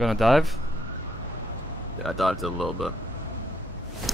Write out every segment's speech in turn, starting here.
Gonna dive? Yeah, I dived a little bit.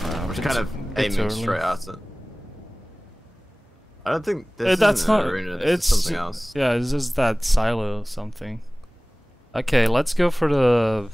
Uh, I'm just kind of aiming straight at it. I don't think this Uh, is that's an not. arena, this it's is something else. Yeah, it's just that silo something. Okay, let's go for the.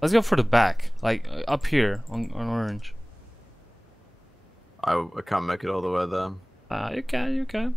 Let's go for the back, like uh, up here on on orange. I, I can't make it all the way there. Uh, you can, you can.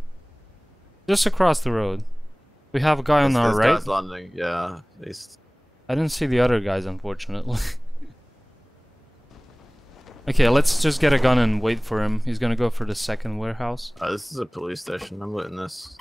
Just across the road. We have a guy on our right. landing, yeah. He's I didn't see the other guys, unfortunately. okay, let's just get a gun and wait for him. He's gonna go for the second warehouse. uh, this is a police station. I'm looting this.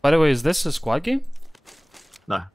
By the way, is this a squad game? No, I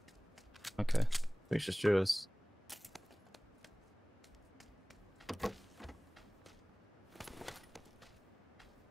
Okay. think it's just yours.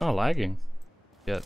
Not lagging. Yet.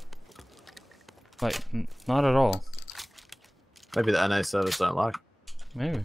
Like, n not at all. Maybe the NA servers don't like. Maybe.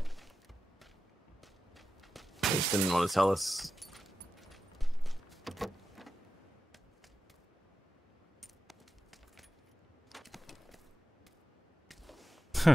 They just didn't want to tell us.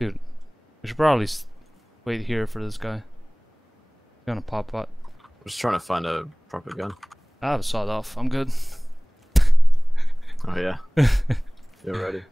Dude, we should probably wait here for this guy. He's gonna pop up. I'm just trying to find a proper gun. I have a sawed off. I'm good. Oh yeah, you're ready.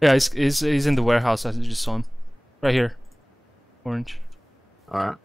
Yeah, he's, he's, he's in the warehouse. I just saw him. Right here. Orange. All right.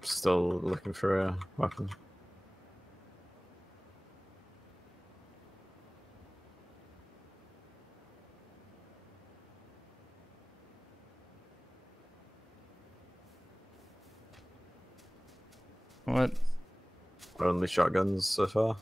Still looking for a weapon. What? Only shotguns so far.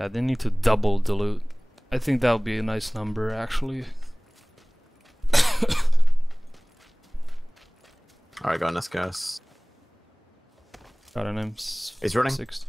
Yeah, they need to double the loot. I think that would be a nice number, actually. All right, got this guys. Got an M. He's running. 60.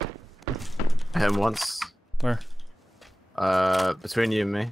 I hit him once. Where? Uh, between you and me.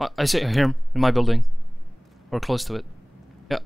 I, I see him in my building. Or close to it. Yeah.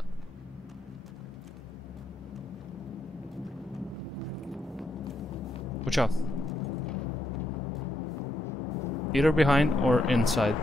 Watch out. Either behind or inside.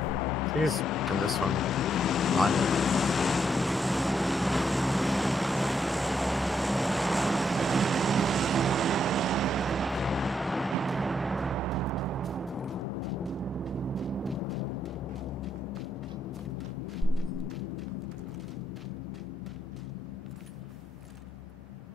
He's in this one.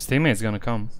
His teammate's gonna come.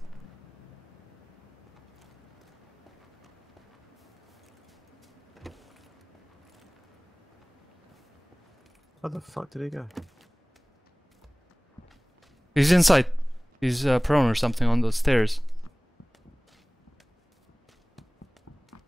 Where the fuck did he go? He's inside. He's uh, prone or something on the stairs.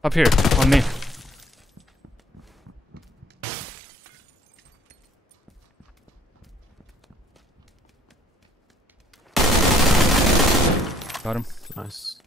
Up here, on me. Got him. Nice.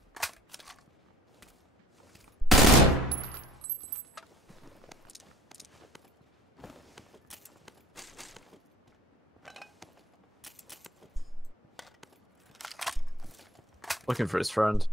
Looking for his friend.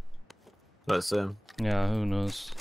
Let's see him. Yeah, who knows.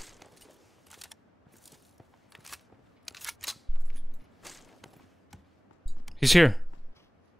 He's here.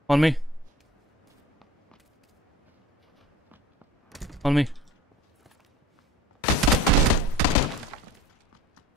On me. On me.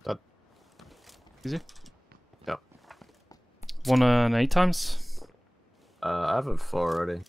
That Easy. Yep. One uh, an eight times. uh, I have a four already.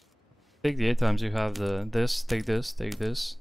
Take the eight times. You have the this. Take this. Take this.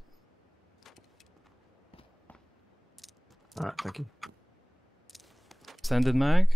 Alright, thank you. Extended mag.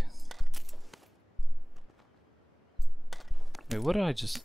Wait, what did I just?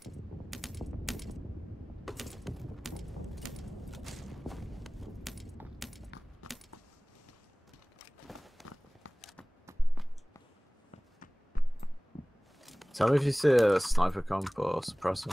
Tell me if you see a sniper comp or suppressor.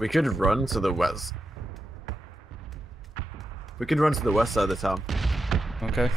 We could run to the west. We could run to the west side of the town Okay.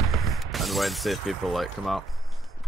and wait and see if people like come out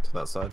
to that side.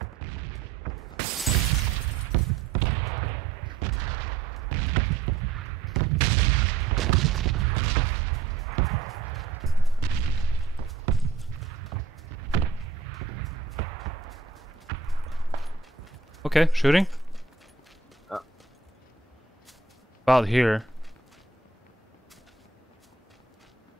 Okay, shooting. Uh. About here.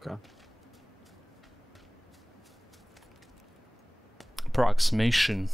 Okay. Approximation.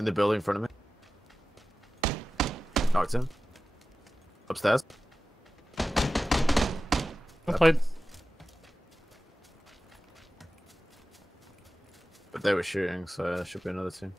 In the building in front of me. Knocked him. Upstairs. Well played. They were shooting, so there should be another team.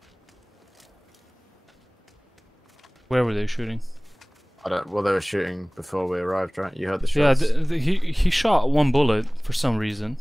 Where were they shooting? I don't. Well, they were shooting before we arrived, right? You heard the Yeah, shots. th th he he shot one bullet for some reason,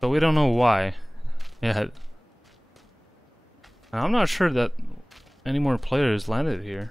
but we don't know why. Yeah. I'm not sure that any more players landed here.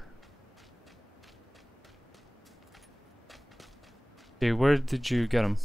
Okay, where did you get him?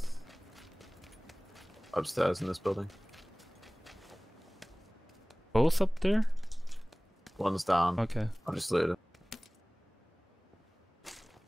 Upstairs in this building. Both up there? One's down. Okay, I'll just looted. it.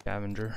scavenger.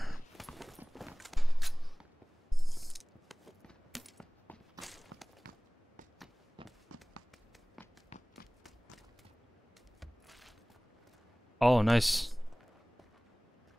Oh, nice.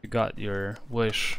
You got your wish.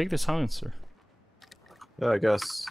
Take the silencer. Yeah, I guess.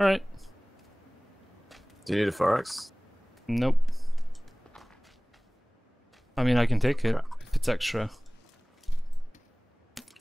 All right. Do you need a forex? Nope. I mean, I can take it Okay. if it's extra.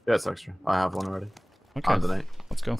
Yeah, it's extra. I have one already. Okay, I'll let's go.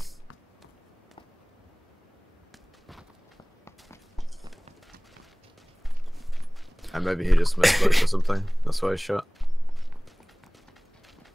And maybe he just mislooked or something. That's why he shot.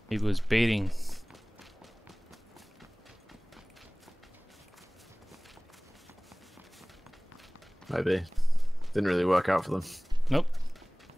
He was baiting. Maybe. Didn't really work out for them. Nope.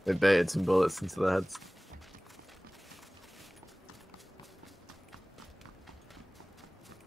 They baited some bullets into their heads.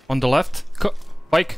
On the left, Co bike.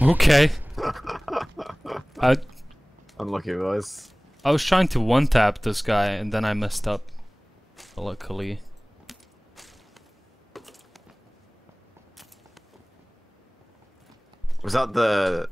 Okay. I Unlucky boys. I was trying to one tap this guy and then I messed up. Luckily. Was that the...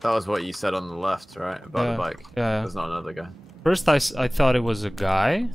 That was what you said on the left, right? About Yeah, the bike. yeah. There's not another guy. First I, I thought it was a guy.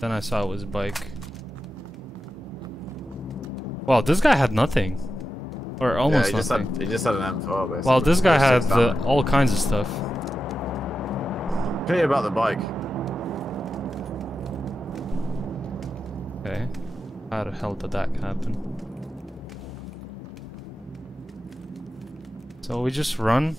Then I saw it was a bike. Wow, this guy had nothing. Or almost yeah, he just, had, he just had an M4, basically. Well, this guy had all kinds of stuff. Tell you about the bike. Okay. How the hell did that happen? So we just run?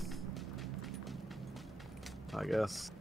I guess.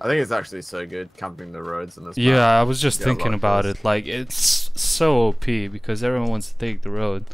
I think it's actually so good camping the roads in this map. Yeah, I was just Yeah, thinking about it. Like, it's so OP because everyone wants to take the road.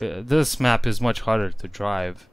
Uh, This map is much harder to drive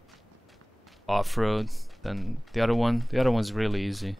off-road than the other one. The other one's really easy.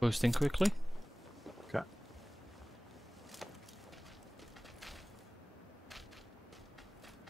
Boosting quickly.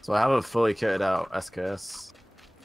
So I have a fully kitted out SKS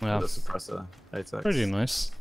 Yeah, with a suppressor. ATEX. pretty nice.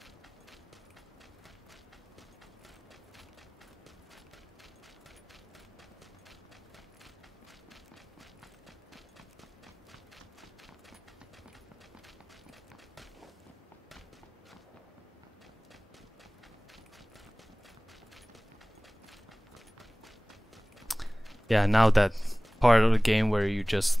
Yeah, now that part of the game where you just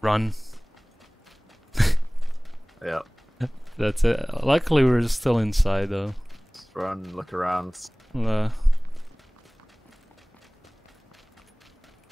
run. Yeah. That's it. Luckily, we're still inside though. Just run, look around. Uh,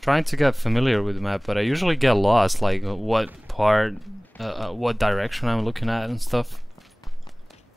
trying to get familiar with the map, but I usually get lost, like uh, what part, uh, uh, what direction I'm looking at and stuff.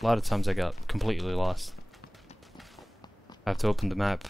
A lot of times I got completely lost. I have to open the map.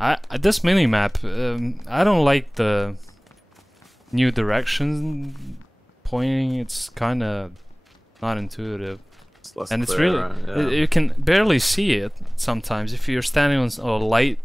I this mini map, um, I don't like the new direction pointing. It's kind of not intuitive It's less and it's really Yeah. you can barely see it sometimes if you're standing on a light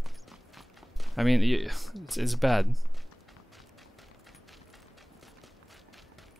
i mean y it's, it's bad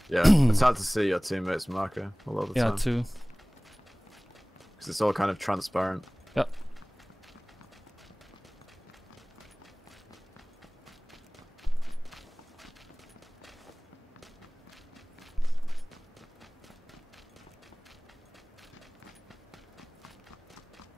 yeah. it's hard to see your teammates' marker a lot of the yeah time. too Because it's all kind of transparent. Yep.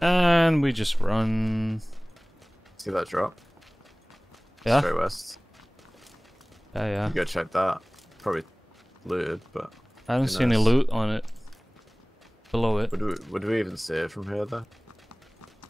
And we just run See that drop? Yeah. Straight west. yeah yeah You go check that. Probably looted, but i don't Who see any loot on it below it would we would we even see it from here though?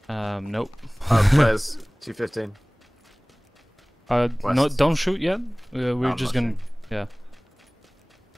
um nope Oh, players 215. uh no West. don't shoot yet uh, we're I'm just gonna yeah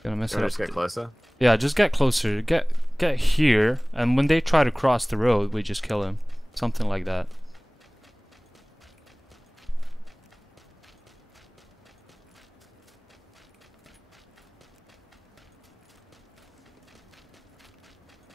gonna mess Can it up just get closer? Yeah, just get closer. Get get here, and when they try to cross the road, we just kill him. Something like that.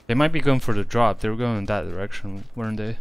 They might be going for the drop. They were going in that direction, weren't they?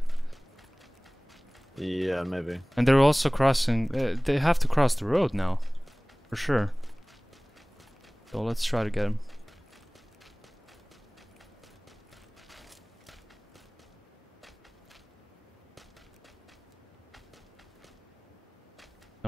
Yeah, maybe. And they're also crossing. Uh, they have to cross the road now, for sure. So let's try to get him.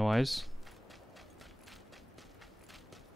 No eyes.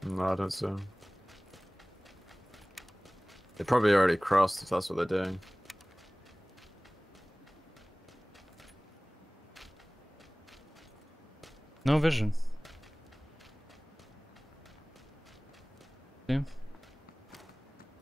No, I don't see 'em. They probably already crossed if that's what they're doing. No vision. See?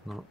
No.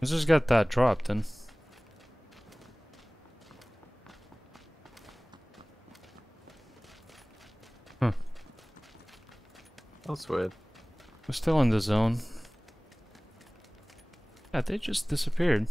Let's just get that dropped then. That's weird. We're still in the zone. Yeah, they just disappeared.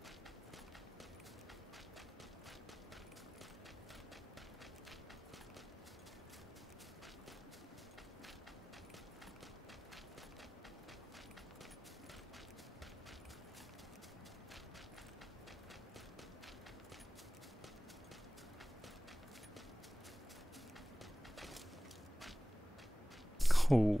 Oh.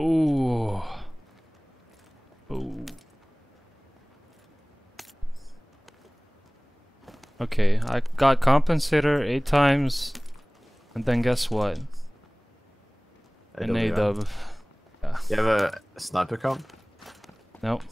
Ooh. Ooh. Okay, I got compensator eight times, and then guess what? An A dub. You have a, sniper comp? Nope.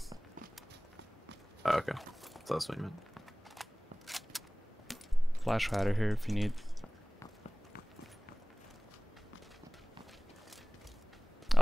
Oh, okay. So that's what you meant. Flash hider here if you need.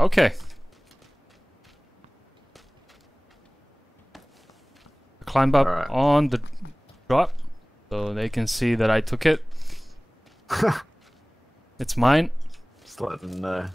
Okay. Climb up Alright. on the drop so they can see that I took it. It's mine. Just let them know.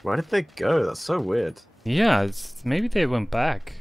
Where did they go? That's so weird. Yeah, it's, maybe they went back.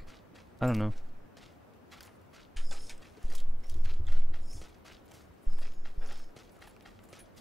I don't know.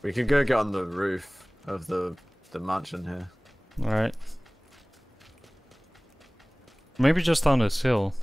We could go get on the roof of the the mansion here. Alright. Maybe just on this hill.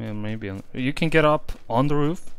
Yeah, maybe. On, you can get up on the roof.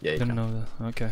Yeah, you Didn't can. know that. Okay.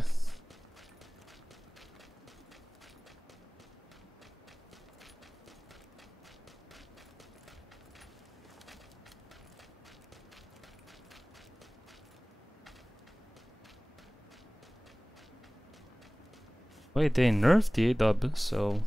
Wait, they nerfed the A-dub, so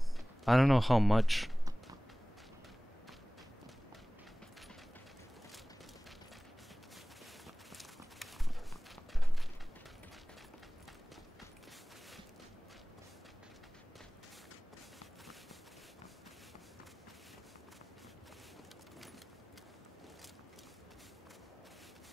I don't know how much.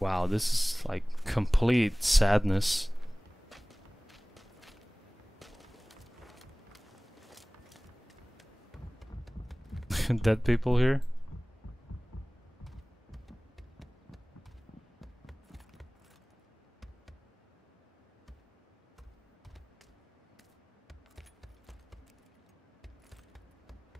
Wow, this is like complete sadness. Dead people here.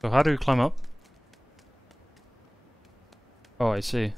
So how do you climb up? Oh, I see.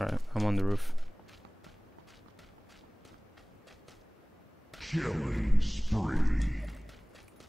Alright, I'm on the roof. Killing spree.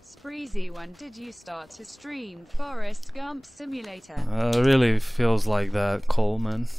Spreezy, when did you start to stream Forrest Gump Simulator? Uh, really feels like that, Coleman.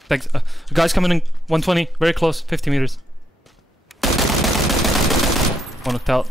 Thanks. Uh, guys coming in 120, very close, 50 meters. One knocked out.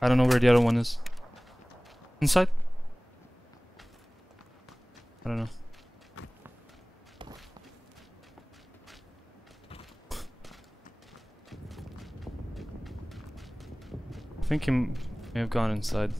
I don't know where the other one is. Inside? I don't know. Think he may have gone inside.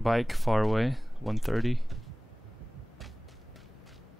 Bike far away, 130.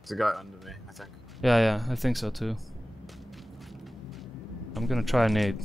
There's a guy under me, I think. Yeah, yeah, I think so too. I'm gonna try a nade.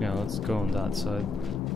Yeah, let's go on that side.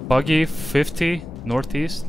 Buggy 50 northeast.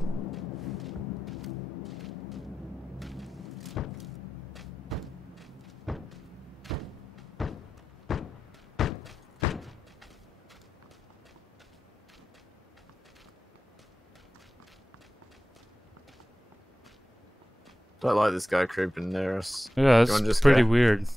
Don't like this guy creeping near us. Yeah, it's just pretty weird.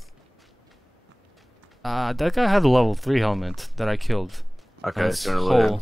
Uh, that guy had a level 3 helmet that I killed. Okay, And it's it's gonna loot him.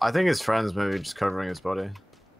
I think his friend's maybe just covering his body.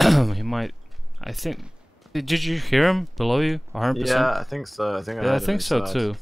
he might. I think. Did, did you hear him below you? 100%? Yeah, I think so. I think I Yeah, I think so inside. too.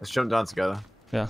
Let's jump down together. Yeah,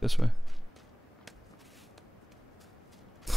this way.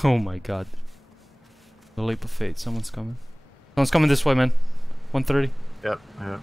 Oh my god. The leap of fate. Someone's coming. Someone's coming this way, man. 130. Yep, yeah.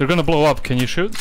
They're gonna blow up. Can you shoot?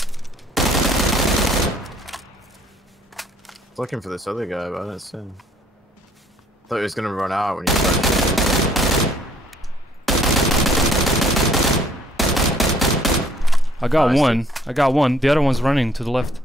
Looking for this other guy, but I don't see him. Thought he was gonna run out when he started. I got I one. I got one. The other one's running to the left.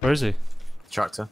Where is he? Tractor.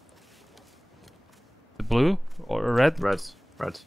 The blue or red? Red. Red.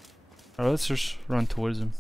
Alright, let's just run towards him.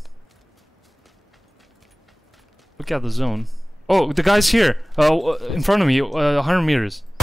Look at the zone. Oh, the guy's here! Uh, in front of me, uh, 100 meters.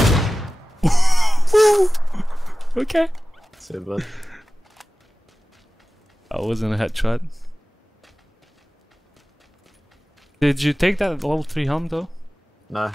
okay. See you, bud. That wasn't a headshot. Did you take that level 3 helm though? No.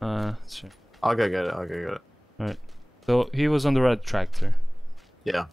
Uh, sure. I'll go get it. I'll go get it. Alright. So he was on the red tractor. Yeah.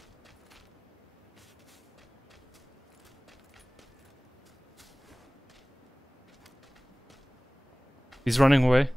He's running away.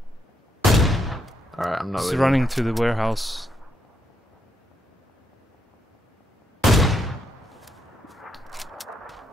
Alright, I'm not He's running to the warehouse.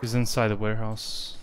He's inside the warehouse.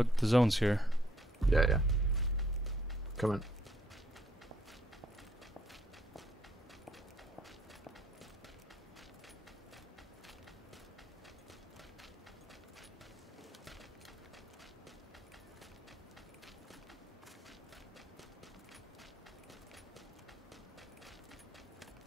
Look, the zone's here. Yeah, yeah. Come in.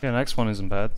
Yeah, next one isn't bad.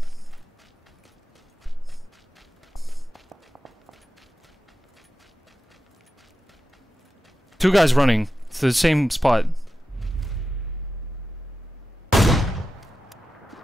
Two guys running to the same spot.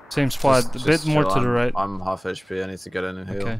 Same spot, Just- a bit more chill, to the right. I'm half HP. I need to get in and heal. Okay.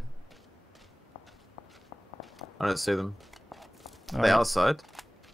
I don't see them. They alright. outside?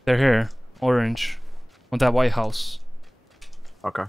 They're here. Orange. On that white house. Okay.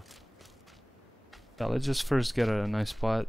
Yeah, let's just first get a nice spot.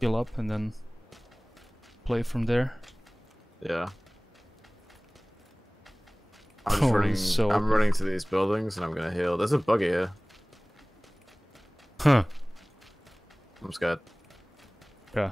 Heal up and then play from there. Yeah. I'm Oh, running. so I'm running to these buildings and I'm gonna heal. There's a buggy here. Huh. I'm scared. Yeah.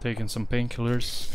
Taking some painkillers.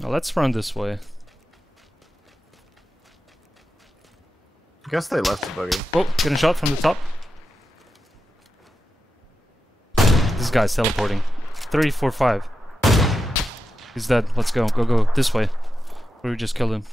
Let's run this way. Guess they left the buggy. Oh, getting shot from the top. This guy's teleporting. Three, four, five. He's dead. Let's go. Go, go. This way. Or we just killed him.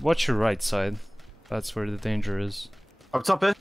Watch your right side. That's where the danger is. Up top here.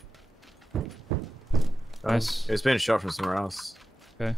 Nice. Um, he was being shot from somewhere else. Okay.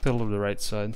Still of the right side.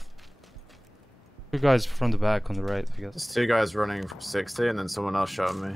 Two guys from the back on the right, I guess. There's two guys running from 60 and then someone else shot me.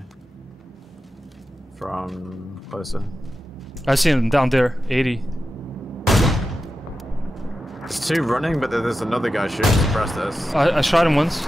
From closer. I see him down there. 80. There's two running, but then there's another guy shooting suppressed us. I, I shot him once.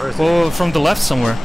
Where is he? Oh, from the left somewhere.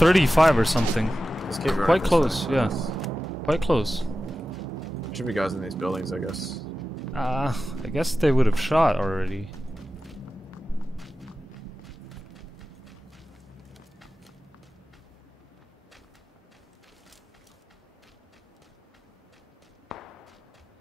35 or something. Just keep running quite close, yeah. Quite close. Should be guys in these buildings, I guess. Uh, I guess they would have shot already.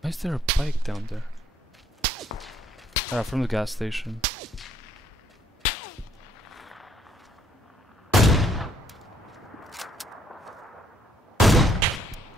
Why is there a bike down there? Ah, from the gas station.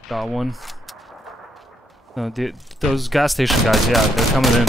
Got one. No, the, those gas station guys, yeah, they're coming in.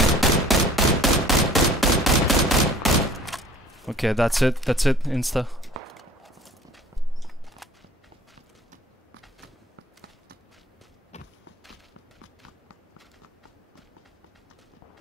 Okay, that's it. That's it. Insta.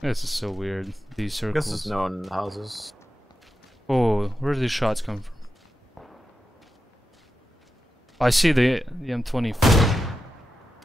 This is so weird. These circles. one in the houses. Oh, where did these shots come from? I see the, the M24.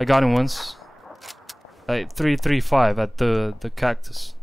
I got him once. Like 335 at the the cactus.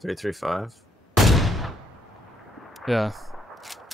335. Yeah.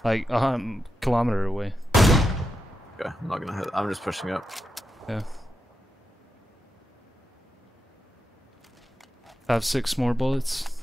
Like a um, kilometer away. Okay, I'm not gonna hit. I'm just pushing up. Yeah. Have six more bullets.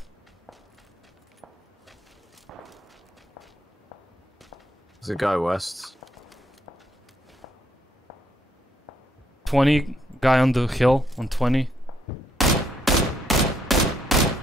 There's a guy west. 20 guy on the hill on 20.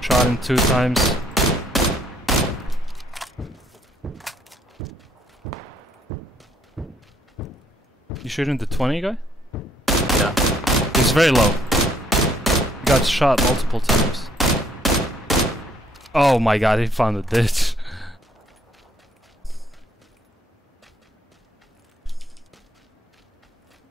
Shot him two times. You shooting the 20 guy? Yeah. He's very low. He got shot multiple times. Oh my god, he found a ditch.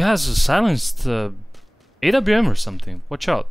He has a silenced uh, AWM or something. Watch out.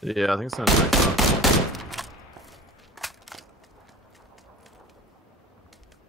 Yeah, I think it's in the next one.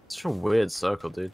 It's such a weird circle, dude.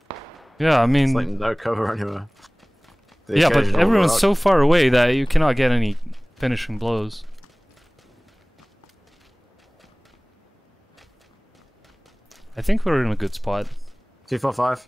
Yeah, I mean, It's like no cover anywhere. The yeah, but everyone's rock. so far away that you cannot get any finishing blows. I think we're in a good spot. Two four five.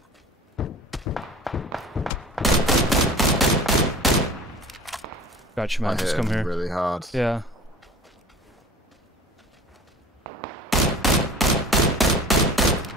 Gotcha, I man. Just hit come here. really hard. Yeah.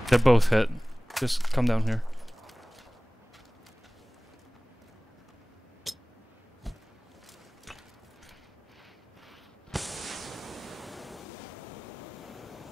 They're both hit. Just come down here.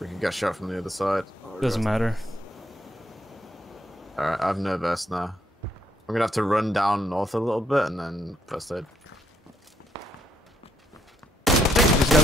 We can get shot from the other side. Oh, Doesn't matter. Alright, I have no vest now. I'm gonna have to run down north a little bit and then first aid.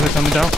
These guys are coming down.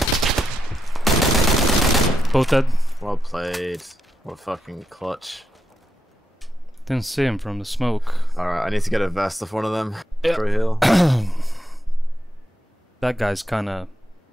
Both dead. Well played. What a fucking clutch. Didn't see him from the smoke. Alright, I need to get a vest off one of them. Yeah. For a heal. That guy's kinda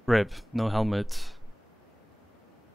rip. No helmet.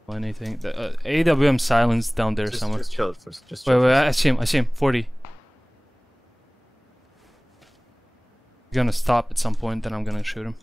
Or anything. The, uh, AWM silence down there just, somewhere. just chill. Just, just Wait, chill. wait, I see him. I see him. 40. He's gonna stop at some point, then I'm gonna shoot him.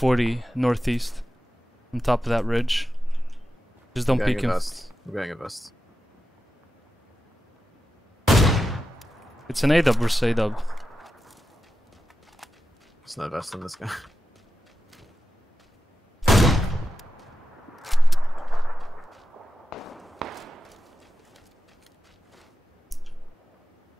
40 northeast. On top of that ridge. Just don't peek him. I'm getting a vest. It's an A-dub versus A-dub. There's no vest on this guy.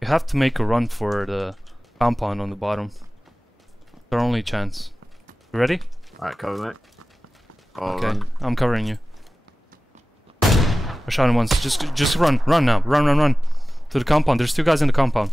You have to make a run for the compound on the bottom. It's our only chance. You ready? Alright, cover me. Okay, run. I'm covering you. I shot him once. Just, just run, run now, run, run, run to the compound. There's two guys in the compound,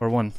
or one.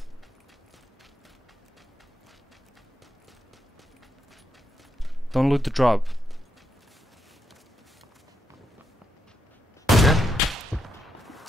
Don't loot the drop.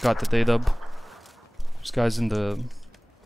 Got the day dub. There's guys in the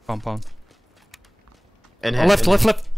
compound. In Oh, left, left, left.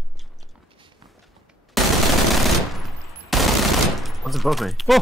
One's above me. Oh!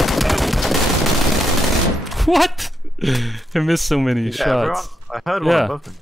What? I missed so many Is that everyone? shots. I heard one Yeah. above me.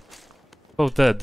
Both dead.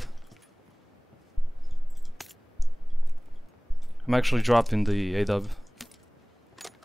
I'm actually dropping the A-dub.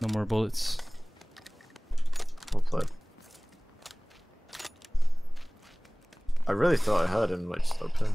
No more bullets. Well played. I really thought I heard him, like, stop him.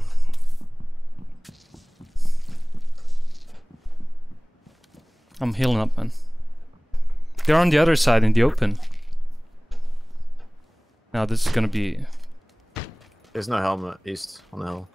I'm healing up, man. They're on the other side in the open. Now this is gonna be... There's no helmet east on the hill.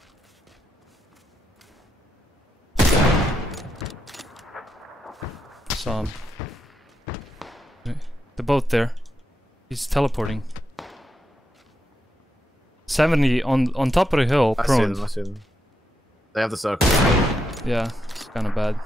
Saw him. They're there. He's teleporting. 70 on on top of the hill, I see prone. them, I see them. They have the circle. Yeah, it's kind of bad.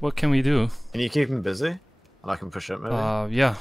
What can we do? Can you keep him busy? And I can push up maybe? Uh, yeah,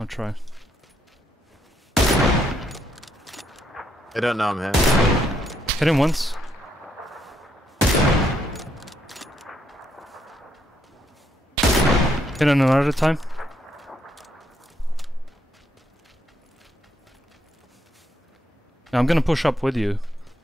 I'll try. they don't know I'm here. Hit him once. Hit him another time. Now I'm gonna push up with you,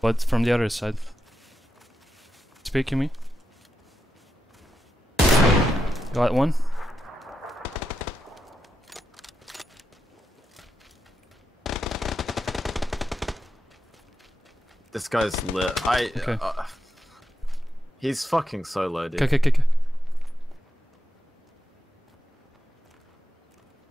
but from the other side. Speaking me. Got one. This guy's lit. I. Okay. Uh, he's fucking solo, dude. Okay, okay, okay.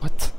What?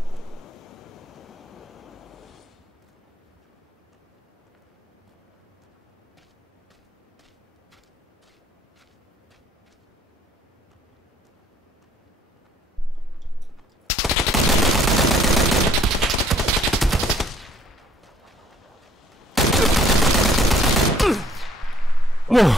Whoa!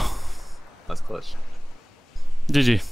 That's clutch. GG.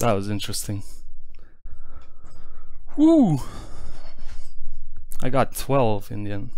That was interesting. Woo! I got 12 in the end.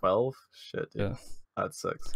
12? Shit, dude. Yeah. That sucks.